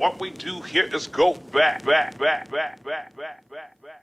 What we do here is go back, back, back, back, back, back, back, back.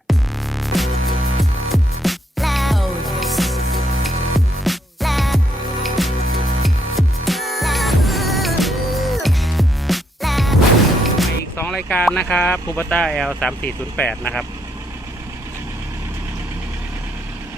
อีกสองรายการนะครับคูปต้า L 3 4 0 8นะครับ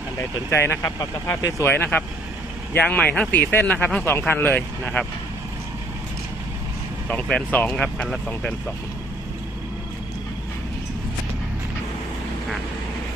อันใดสนใจนะครับปรับสภาพสวยๆนะครับ ยางใหม่ทั้งสี่เส้นนะครับ ทั้งสองคันเลยนะครับ สองแสนสองครับคันละสองแสนสอง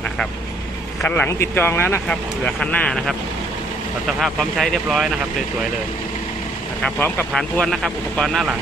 นะครับ คันหลังติดจองแล้วนะครับ เหลือคันหน้านะครับปรับสภาพพร้อมใช้เรียบร้อยนะครับสวยๆเลยนะครับ พร้อมกับผ่านพวนนะครับ อุปกรณ์หน้าหลัง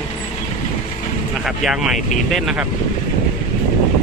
นะครับ ยางใหม่สีเส้นนะครับ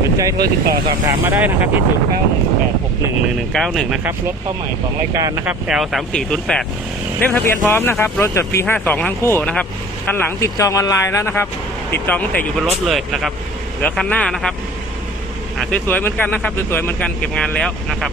สนใจโทรติดต่อสอบถามมาได้นะครับที่0 9 1 8 6 1 1 1 9 1 นะครับ รถเข้าใหม่ของรายการนะครับ L 3 4 0 8 เล่มทะเบียนพร้อมนะครับรถจดปี 52 ทั้งคู่นะครับคันหลังติดจองออนไลน์แล้วนะครับ ติดจองตั้งแต่อยู่บนรถเลยนะครับ เหลือคันหน้านะครับสวยๆเหมือนกันนะครับสวยๆเหมือนกันเก็บงานแล้วนะครับ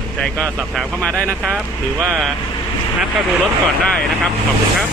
สนใจก็สอบถามเข้ามาได้นะครับ หรือว่านัดเข้าดูรถก่อนได้นะครับขอบคุณครับ